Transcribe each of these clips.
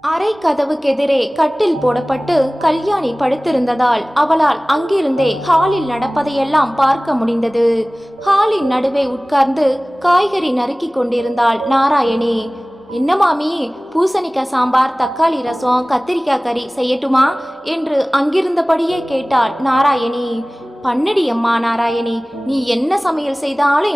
அறை கதவுக்கெதிரே கட்டில் போடப்பட்டு கல்யாணி படுத்திருந்ததால் அவளால் அங்கிருந்தே ஹாலில் நடப்பதையெல்லாம் பார்க்க முடிந்தது. ஹாலின் நடுவே உட்கார்ந்து காய்கறி நறுக்கிக் கொண்டிருந்தாள் நாராயணி. என்ன மாமி பூசணிக்காய் சாம்பார் தக்காளி ரசம் கத்திரிக்காய் கறி செய்யட்டுமா? என்று அங்கிருந்தபடியே கேட்டாள் நாராயணி. பண்ணுடி அம்மா நாராயணி நீ என்ன சமையல் செய்தாலும்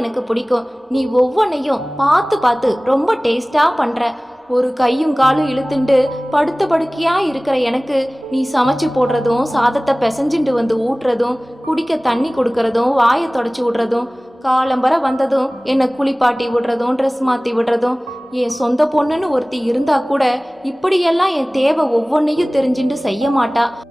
எனக்கு பிடிக்கும். நீ ஒவ்வொன்றையும் பார்த்து பார்த்து ரொம்ப டேஸ்டாக பண்ணுற ஒரு கையும் காலும் இழுத்துண்டு படுத்த படுக்கையா இருக்கிற எனக்கு நீ சமைச்சு போடுறதும் சாதத்தை பிசைஞ்சுண்டு வந்து ஊட்டுறதும் குடிக்க தண்ணி கொடுக்கறதும் வாயை தொடச்சி விடுறதும் காலம்பரம் வந்ததும் என்னை குளிப்பாட்டி விடுறதும் ட்ரெஸ் மாற்றி விடுறதும் என் சொந்த பொண்ணுன்னு ஒருத்தி இருந்தா கூட இப்படியெல்லாம் என் தேவை ஒவ்வொன்றையும் தெரிஞ்சுண்டு செய்ய மாட்டா.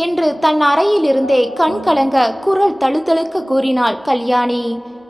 என்று தன் அறையிலிருந்தே கண் கலங்க குரல் தழுத்தழுக்க கூறினாள் கல்யாணி.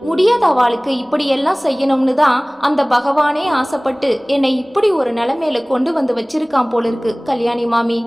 முடியாத அவளுக்கு இப்படியெல்லாம் செய்யணும்னு தான் அந்த பகவானே ஆசைப்பட்டு என்னை இப்படி ஒரு நிலைமையில கொண்டு வந்து வச்சிருக்கான் போல இருக்கு கல்யாணி மாமி.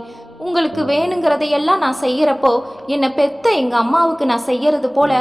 உங்களுக்கு வேணுங்கிறதையெல்லாம் நான் செய்யறப்போ என்னை பெத்த எங்க அம்மாவுக்கு நான் செய்யறது போல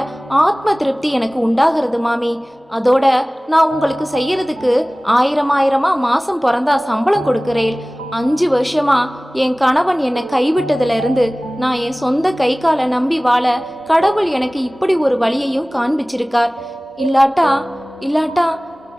ஆத்ம திருப்தி எனக்கு உண்டாகிறது மாமி. அதோட நான் உங்களுக்கு செய்யறதுக்கு ஆயிரம் ஆயிரமா மாசம் பிறந்தா சம்பளம் கொடுக்கிறேன். அஞ்சு வருஷமா என் கணவன் என்னை கைவிட்டதுல இருந்து நான் என் சொந்த கை காலை நம்பி வாழ கடவுள் எனக்கு இப்படி ஒரு வழியையும் காண்பிச்சிருக்கார். இல்லாட்டா இல்லாட்டா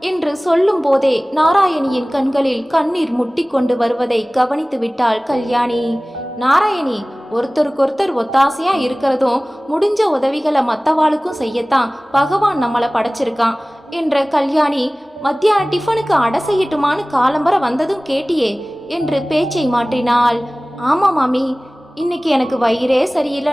என்று சொல்லும் போதே நாராயணியின் கண்களில் கண்ணீர் முட்டிக்கொண்டு வருவதை கவனித்து விட்டாள் கல்யாணி. நாராயணி ஒருத்தருக்கொருத்தர் ஒத்தாசையா இருக்கிறதும் முடிஞ்ச உதவிகளை மற்றவாளுக்கும் செய்யத்தான் பகவான் நம்மளை படைச்சிருக்கான் என்ற கல்யாணி மத்தியான டிஃபனுக்கு அடை செய்யட்டுமான்னு காலம்பர வந்ததும் கேட்டியே என்று பேச்சை மாற்றினாள். ஆமாம் மாமி இன்னைக்கு எனக்கு வயிறே சரியில்லை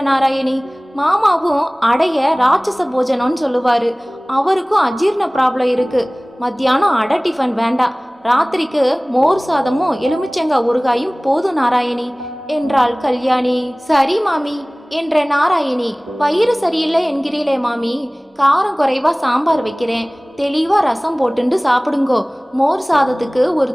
நாராயணி. மாமாவும் அடைய ராட்சச போஜனம்னு சொல்லுவாரு. அவருக்கும் அஜீர்ண ப்ராப்ளம் இருக்கு. மத்தியானம் அடை டிஃபன் வேண்டாம் ராத்திரிக்கு மோர் சாதமும் எலுமிச்சங்காய் ஊறுகாயும் போதும் நாராயணி என்றாள் கல்யாணி. சரி மாமி என்ற நாராயணி. வயிறு சரியில்லை என்கிறீளே மாமி காரம் குறைவா சாம்பார் வைக்கிறேன். தெளிவா ரசம் போட்டுண்டு சாப்பிடுங்கோ. மோர் சாதத்துக்கு ஒரு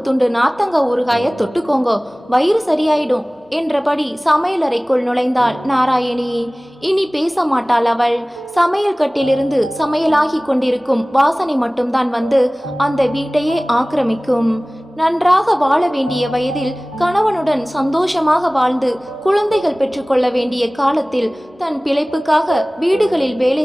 துண்டு நாத்தங்க ஊறுகாய தொட்டுக்கோங்கோ. வயிறு சரியாயிடும். என்றபடி சமையலறைக்குள் நுழைந்தாள் நாராயணி. இனி பேச மாட்டாள் அவள். சமையல் கட்டிலிருந்து சமையலாகி கொண்டிருக்கும் வாசனை மட்டும்தான் வந்து அந்த வீட்டையே ஆக்கிரமிக்கும். நன்றாக வாழ வேண்டிய வயதில் கணவனுடன் சந்தோஷமாக வாழ்ந்து குழந்தைகள் பெற்றுக்கொள்ள வேண்டிய காலத்தில் தன் பிழைப்புக்காக வீடுகளில் வேலை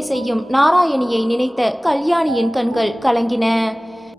செய்யும் நாராயணியை நினைத்த கல்யாணியின் கண்கள் கலங்கின.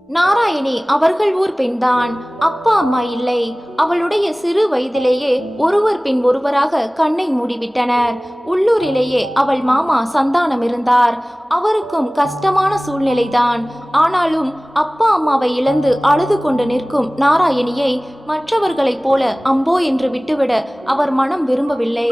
நாராயணி அவர்கள் ஊர் பெண்தான். அப்பா அம்மா இல்லை. அவளுடைய சிறு வயதிலேயே ஒருவர் பின் ஒருவராக கண்ணை மூடிவிட்டனர். உள்ளூரிலேயே அவள் மாமா சந்தானம் இருந்தார். அவருக்கும் கஷ்டமான சூழ்நிலைதான். ஆனாலும் அப்பா அம்மாவை இழந்து அழுது கொண்டு நிற்கும் நாராயணியை மற்றவர்களைப் போல அம்போ என்று விட்டுவிட அவர் மனம் விரும்பவில்லை.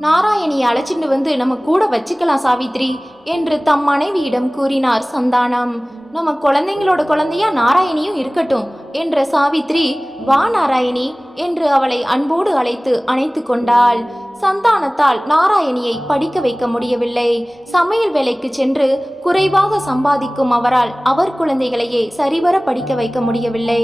நாராயணியை அழைச்சிட்டு வந்து நம்ம கூட வச்சுக்கலாம் சாவித்ரி என்று தம் மனைவியிடம் கூறினார் சந்தானம். நம்ம குழந்தைங்களோட குழந்தையா நாராயணியும் இருக்கட்டும் என்ற சாவித்ரி வா நாராயணி என்று அவளை அன்போடு அழைத்து அணைத்து கொண்டாள். சந்தானத்தால் நாராயணியை படிக்க வைக்க முடியவில்லை. சமையல் வேலைக்கு சென்று குறைவாக சம்பாதிக்கும் அவரால் அவர் குழந்தைகளையே சரிவர படிக்க வைக்க முடியவில்லை.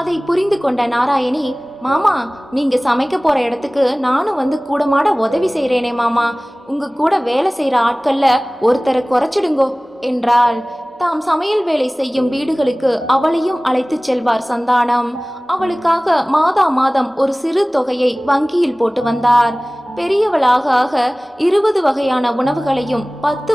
அதை புரிந்து கொண்ட நாராயணி மாமா நீங்க சமைக்க போற இடத்துக்கு நானும் வந்து கூடமாட உதவி செய்கிறேனே மாமா. உங்க கூட வேலை செய்கிற ஆட்கள்ல ஒருத்தரை குறைச்சிடுங்கோ என்றாள். தாம் சமையல் வேலை செய்யும் வீடுகளுக்கு அவளையும் அழைத்துச் செல்வார் சந்தானம். அவளுக்காக மாதா மாதம் ஒரு சிறு தொகையை வங்கியில் போட்டு வந்தார். பெரியவளாக ஆக இருபது வகையான உணவுகளையும் பத்து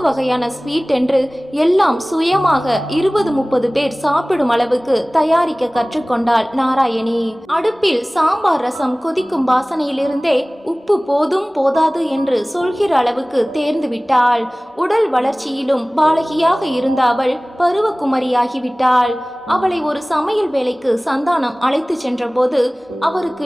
வகையான ஸ்வீட் என்று எல்லாம் சுயமாக இருபது முப்பது பேர் சாப்பிடும் அளவுக்கு தயாரிக்க கற்றுக்கொண்டாள் நாராயணி. அடுப்பில் சாம்பார் ரசம் கொதிக்கும் வாசனையிலிருந்தே உப்பு போதும் போதாது என்று சொல்கிற அளவுக்கு தேர்ந்து விட்டாள். உடல் வளர்ச்சியிலும் பாலகியாக இருந்த அவள் பருவகுமரியாகிவிட்டாள் அவளை ஒரு சமையல் வேலைக்கு சந்தானம் அழைத்து சென்றபோது அவருக்கு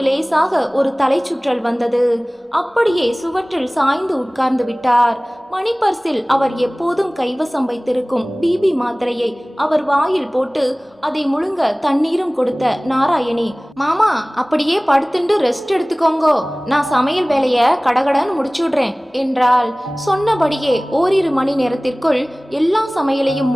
லேசாக ஒரு தலைச்சுற்றல் வந்தது. அப்படியே சுவற்றில் சாய்ந்து உட்கார்ந்து விட்டார். மணிப்பர்சில் அவர் எப்போதும் கைவசம் வைத்திருக்கும் பிபி மாத்திரையை அவர் வாயில் போட்டு அதை முழுங்க தண்ணீரும் கொடுத்த நாராயணி மாமா அப்படியே படுத்துண்டு ரெஸ்ட் எடுத்துக்கோங்கோ. நான் சமையல் வேலையை கடகடன்னு முடிச்சுடுறேன் என்றாள். சொன்னபடியே ஓரிரு மணி நேரத்திற்குள் எல்லா சமையலையும்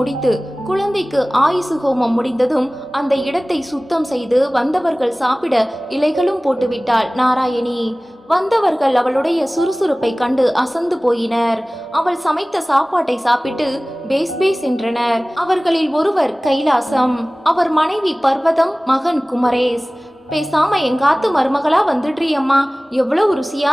முடித்து குழந்தைக்கு ஆயுசு ஹோமம் முடிந்ததும் அந்த இடத்தை சுத்தம் செய்து வந்தவர்கள் சாப்பிட இலைகளும் போட்டுவிட்டாள் நாராயணி. வந்தவர்கள் அவளுடைய சுறுசுறுப்பை கண்டு அசந்து போயினர். அவள் சமைத்த சாப்பாட்டை சாப்பிட்டு பேஸ் பேஸ் என்றனர். அவர்களில் ஒருவர் கைலாசம் அவர் மனைவி பர்வதம் மகன் குமரேஷ் பேசாம எங்காத்து மருமகளா வந்துடுறியம்மா எவ்வளவு ருசியா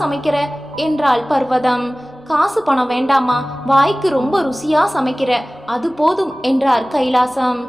சமைக்கிற? என்றாள் பர்வதம். காசு பணம் வேண்டாமா? வாய்க்கு ரொம்ப ருசியா சமைக்கிற. அது போதும் என்றார் கைலாசம்.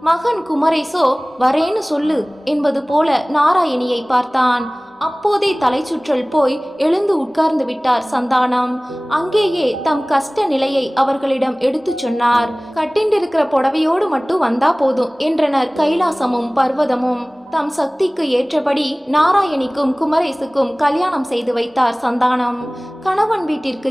மகன் குமரேசோ வரேன்னு சொல்லு என்பது போல நாராயணியை பார்த்தான். அப்போதே தலைச்சுற்றல் போய் எழுந்து உட்கார்ந்து விட்டார் சந்தானம். அங்கேயே தம் கஷ்ட நிலையை அவர்களிடம் எடுத்துச் சொன்னார். கட்டிண்டிருக்கிற புடவையோடு மட்டும் வந்தா போதும் என்றனர் கைலாசமும் பர்வதமும். தம் சக்திக்கு ஏற்றபடி நாராயணிக்கும் குமரேசுக்கும் கல்யாணம் செய்து வைத்தார் சந்தானம். கணவன் வீட்டிற்கு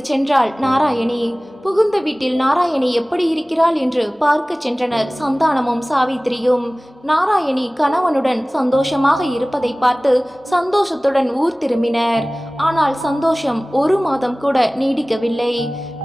சென்றாள் நாராயணி. புகுந்த வீட்டில் நாராயணி எப்படி இருக்கிறாள் என்று பார்க்க சென்றனர் சந்தானமும் சாவித்திரியும். நாராயணி கணவனுடன் சந்தோஷமாக இருப்பதை பார்த்து சந்தோஷத்துடன் ஊர் திரும்பினர். ஆனால் சந்தோஷம் ஒரு மாதம் கூட நீடிக்கவில்லை.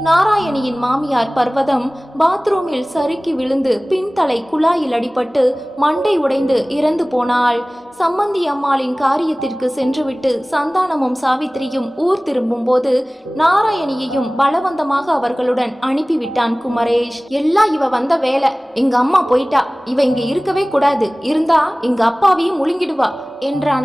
நாராயணியின் மாமியார் பர்வதம் பாத்ரூமில் சறுக்கி விழுந்து பின்தலை குழாயில் அடிபட்டு மண்டை உடைந்து இறந்து நாள் சம்மந்தி அம்மாளின் காரியத்திற்கு சென்றுவிட்டு சந்தானமும் சாவித்திரியும் ஊர் திரும்பும்போது நாராயணியையும் பலவந்தமாக அவர்களுடன் அனுப்பிவிட்டான் குமரேஷ். எல்லாம் இவ வந்த வேலை. எங்க அம்மா போயிட்டா. இவ இங்க இருக்கவே கூடாது. இருந்தா எங்க அப்பாவையும் முழுங்கிடுவா என்றான்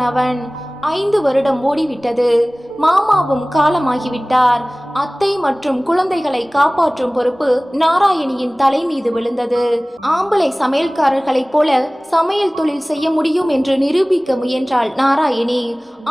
அவன். ஐந்து வருடம் ஓடிவிட்டது. மாமாவும் காலமாகிவிட்டார். அத்தை மற்றும் குழந்தைகளை காப்பாற்றும் பொறுப்பு நாராயணியின் தலை மீது விழுந்தது. ஆம்பளை சமையல்காரர்களைப் போல சமையல் தொழில் செய்ய முடியும் என்று நிரூபிக்க முயன்றாள் நாராயணி.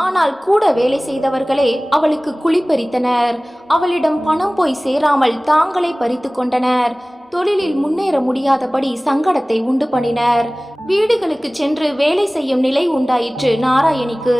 ஆனால் கூட வேலை செய்தவர்களே அவளுக்கு குளிப்பறித்தனர் அவளிடம் பணம் போய் சேராமல் தாங்களே பறித்து கொண்டனர். தொழிலில் முன்னேற முடியாதபடி சங்கடத்தை உண்டு பண்ணினர். வீடுகளுக்கு சென்று வேலை செய்யும் நிலை உண்டாயிற்று நாராயணிக்கு.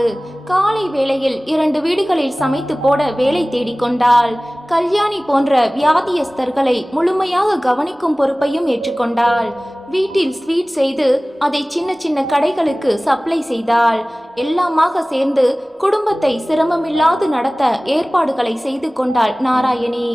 காலை வேளையில் இரண்டு வீடுகளில் சமைத்து போட வேலை தேடிக்கொண்டாள் கல்யாணி போன்ற வியாதியஸ்தர்களை முழுமையாக கவனிக்கும் பொறுப்பையும் ஏற்றுக்கொண்டாள் வீட்டில் ஸ்வீட் செய்து அதை சின்ன சின்ன கடைகளுக்கு சப்ளை செய்தாள். எல்லாமாக சேர்ந்து குடும்பத்தை சிரமமில்லாது நடத்த ஏற்பாடுகளை செய்து கொண்டாள் நாராயணி.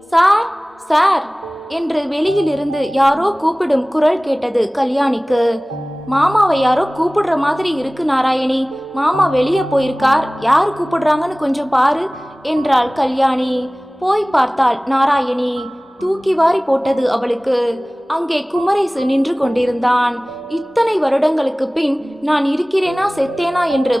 சார் சார் என்று வெளியிலிருந்து யாரோ கூப்பிடும் குரல் கேட்டது கல்யாணிக்கு. மாமாவை யாரோ கூப்பிடுற மாதிரி இருக்கு நாராயணி. மாமா வெளியே போயிருக்கார். யார் கூப்பிடுறாங்கன்னு கொஞ்சம் பாரு என்றாள் கல்யாணி. போய் பார்த்தாள் நாராயணி. தூக்கி வாரி போட்டது அவளுக்கு. அங்கே குமரேசு நின்று கொண்டிருந்தான். இத்தனை வருடங்களுக்கு பின் நான் இருக்கிறேனா செத்தேனா என்று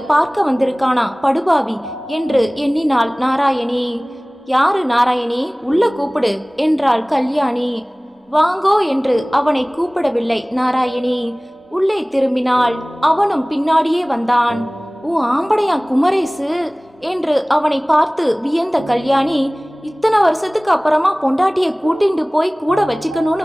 பார்க்க வந்திருக்கானா படுபாவி? என்று எண்ணினாள் நாராயணி. யாரு நாராயணி? உள்ள கூப்பிடு என்றாள் கல்யாணி. வாங்கோ என்று அவனை கூப்பிடவில்லை நாராயணி. உள்ளே திரும்பினாள். அவனும் பின்னாடியே வந்தான். உன் ஆம்படையா குமரேசு? என்று அவனை பார்த்து வியந்த கல்யாணி. இத்தனை வருஷத்துக்கு அப்புறமா பொண்டாட்டியை கூட்டிண்டு போய் கூட வச்சுக்கணும்னு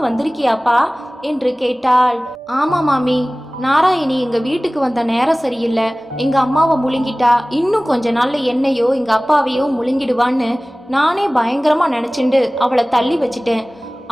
வந்திருக்கியாப்பா? என்று கேட்டாள். ஆமா மாமி. நாராயணி எங்க வீட்டுக்கு வந்த நேரம் சரியில்லை. எங்க அம்மாவை முழுங்கிட்டா இன்னும் கொஞ்ச நாள்ல என்னையோ எங்க அப்பாவையோ முழுங்கிடுவான்னு நானே பயங்கரமா நினைச்சுண்டு அவளை தள்ளி வச்சிட்டேன்.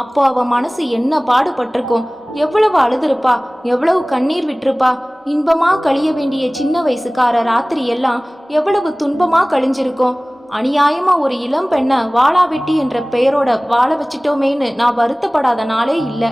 அப்போ அவ மனசு என்ன பாடுபட்டிருக்கும்? எவ்வளவு அழுதுருப்பா? எவ்வளவு கண்ணீர் விட்டுருப்பா? இன்பமா கழிய வேண்டிய சின்ன வயசுக்கார ராத்திரி எல்லாம் எவ்வளவு துன்பமா கழிஞ்சிருக்கும்? அநியாயமா ஒரு இளம் பெண்ணை வாளாவெட்டி என்ற பெயரோட வாழ வச்சிட்டோமேன்னு நான் வருத்தப்படாத நாளே இல்லை.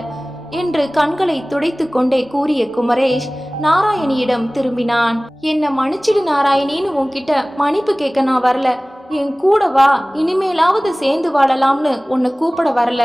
என்று கண்களை துடைத்து கொண்டே கூறிய குமரேஷ் நாராயணியிடம் திரும்பினான். என்ன மன்னிச்சிடு நாராயணின்னு உன்கிட்ட மன்னிப்பு கேட்க நான் வரல. என் கூட வா இனிமேலாவது சேர்ந்து வாழலாம்னு உன்னை கூப்பிட வரல.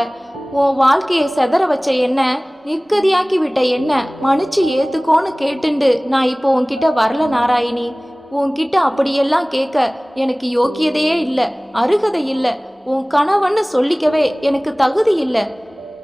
உன் வாழ்க்கையை செதற வச்ச என்ன நிற்கதியாக்கி விட்ட என்ன மன்னிச்சு ஏத்துக்கோன்னு கேட்டுண்டு நான் இப்போ உன்கிட்ட வரல நாராயணி. உன்கிட்ட அப்படியெல்லாம் கேட்க எனக்கு யோக்கியதையே இல்லை அருகதை இல்லை. உன் கணவன்னு சொல்லிக்கவே எனக்கு தகுதி இல்லை.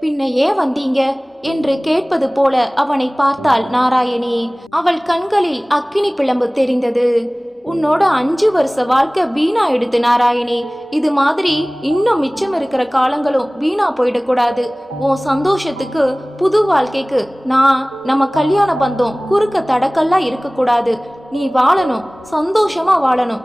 பின்ன ஏன் வந்தீங்க? என்று கேட்பது போல அவனை பார்த்தாள் நாராயணி. அவள் கண்களில் அக்கினி பிளம்பு தெரிந்தது. உன்னோட அஞ்சு வருஷ வாழ்க்கை வீணா எடுத்து நாராயணி. இது மாதிரி இன்னும் மிச்சம் இருக்கிற காலங்களும் வீணா போயிடக்கூடாது. உன் சந்தோஷத்துக்கு புது வாழ்க்கைக்கு நான் நம்ம கல்யாண பந்தம் குறுக்க தடக்கல்லாம் இருக்கக்கூடாது. நீ வாழணும் சந்தோஷமா வாழணும்.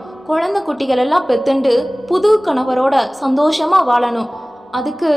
குழந்தை குட்டிகள் எல்லாம் பெத்துண்டு புது கணவரோட சந்தோஷமா வாழணும். அதுக்கு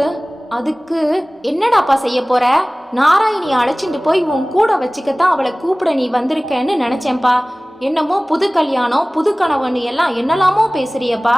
அதுக்கு என்னடாப்பா செய்ய போற? நாராயணி அழைச்சிட்டு போய் உன் கூட வச்சுக்கத்தான் அவளை கூப்பிட நீ வந்திருக்கேன்னு நினைச்சேன்பா என்னமோ புது கல்யாணம் புது கணவன் எல்லாம் என்னலாமோ பேசுறியப்பா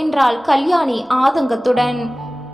என்றாள் கல்யாணி ஆதங்கத்துடன்.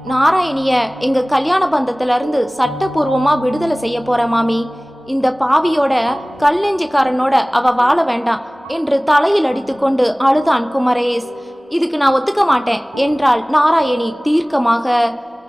நாராயணிய எங்க கல்யாண பந்தத்துல இருந்து சட்டபூர்வமா விடுதலை செய்ய போற மாமி. இந்த பாவியோட கல்லெஞ்சிக்காரனோட அவ வாழ வேண்டாம் என்று தலையில் அடித்துக்கொண்டு அழுதான் குமரேஷ் இதுக்கு நான் ஒத்துக்க மாட்டேன் என்றாள் நாராயணி தீர்க்கமாக.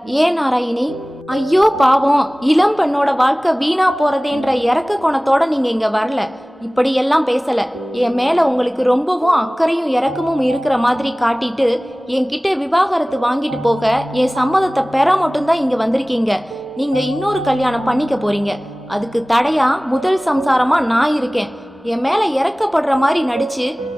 ஏன் நாராயணி ஐயோ பாவம் இளம் பெண்ணோட வாழ்க்கை வீணா போறதேன்ற இறக்க கோணத்தோட நீங்க இங்க வரல. இப்படியெல்லாம் பேசல. என் மேல உங்களுக்கு ரொம்பவும் அக்கறையும் இறக்கமும் இருக்கிற மாதிரி காட்டிட்டு என்கிட்ட விவாகரத்து வாங்கிட்டு போக என் சம்மதத்தை பெற மட்டும்தான் இங்க வந்திருக்கீங்க. நீங்க இன்னொரு கல்யாணம் பண்ணிக்க போறீங்க. அதுக்கு தடையா முதல் சம்சாரமா நான் இருக்கேன். என் மேலே இறக்கப்படுற மாதிரி நடிச்சு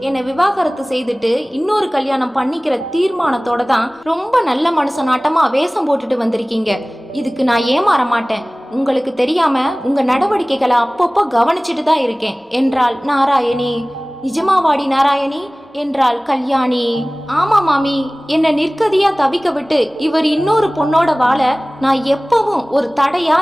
என்னை விவாகரத்து செய்துட்டு இன்னொரு கல்யாணம் பண்ணிக்கிற தீர்மானத்தோட தான் ரொம்ப நல்ல மனுஷனாட்டமாக வேஷம் போட்டுட்டு வந்திருக்கீங்க. இதுக்கு நான் ஏமாற மாட்டேன். உங்களுக்கு தெரியாம உங்க நடவடிக்கைகளை அப்பப்போ கவனிச்சுட்டு தான் இருக்கேன். என்றாள் நாராயணி. நிஜமாவாடி நாராயணி. என்றாள் கல்யாணி. ஆமா மாமி. என்னை நிற்கதியா தவிக்க விட்டு இவர் இன்னொரு பொண்ணோட வாழ நான் எப்பவும் ஒரு தடையா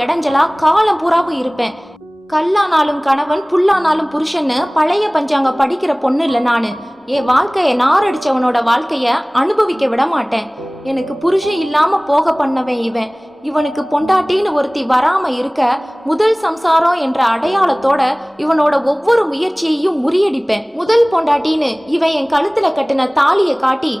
இடைஞ்சலா காலம் பூராவும் இருப்பேன். கல்லானாலும் கணவன் புல்லானாலும் புருஷன்னு பழைய பஞ்சாங்க படிக்கிற பொண்ணு இல்லை நான். என் வாழ்க்கையை நாரடிச்சவனோட வாழ்க்கைய அனுபவிக்க விட மாட்டேன். எனக்கு புருஷன் இல்லாம போக பண்ணவன் இவன். இவனுக்கு பொண்டாட்டின்னு ஒருத்தி வராம இருக்க முதல் சம்சாரம் என்ற அடையாளத்தோட இவனோட ஒவ்வொரு முயற்சியையும் முறியடிப்பேன். முதல் பொண்டாட்டின்னு இவன் என் கழுத்துல கட்டின தாலியை காட்டி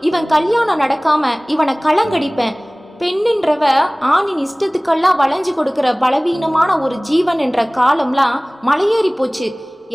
இவன் கல்யாணம் நடக்காம இவனை களங்கடிப்பேன் பெண்ணின்றவ ஆணின் இஷ்டத்துக்கெல்லாம் வளைஞ்சு கொடுக்கிற பலவீனமான ஒரு ஜீவன் என்ற காலம்லாம் மலையேறி போச்சு.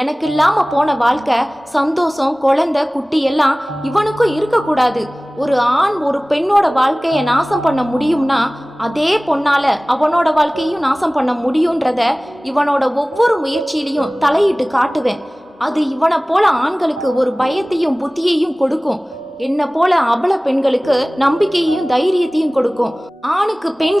எனக்கு இல்லாமல் போன வாழ்க்கை சந்தோஷம் குழந்தை குட்டி எல்லாம் இவனுக்கும் இருக்கக்கூடாது. ஒரு ஆண் ஒரு பெண்ணோட வாழ்க்கையை நாசம் பண்ண முடியும்னா அதே பொண்ணால் அவனோட வாழ்க்கையும் நாசம் பண்ண முடியுன்றத இவனோட ஒவ்வொரு முயற்சியிலையும் தலையிட்டு காட்டுவேன். அது இவனை போல ஆண்களுக்கு ஒரு பயத்தையும் புத்தியையும் கொடுக்கும். என்ன போல அபல பெண்களுக்கு நம்பிக்கையையும் தைரியத்தையும் கொடுக்கும். ஆணுக்கு பெண்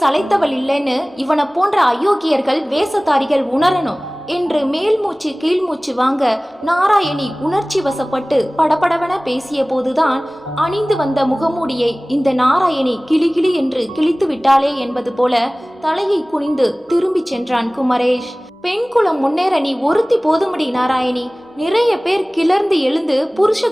சளைத்தவள் இல்லைன்னு இவனை போன்ற அயோக்கியர்கள் வேசதாரிகள் உணரணும். என்று மேல்மூச்சு கீழ்மூச்சு வாங்க நாராயணி உணர்ச்சி வசப்பட்டு படபடவென பேசிய போதுதான் அணிந்து வந்த முகமூடியை இந்த நாராயணி கிளிகிளி என்று கிழித்து விட்டாளே என்பது போல தலையை குனிந்து திரும்பிச் சென்றான் குமரேஷ். பெண் குலம் முன்னேற நீ ஒருத்தி போதுமடி நாராயணி. நிறைய பேர் கிளர்ந்து எழுந்து புருஷ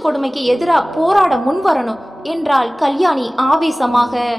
கொடுமைக்கு எதிராக போராட முன்வரணும் என்றாள் கல்யாணி ஆவேசமாக.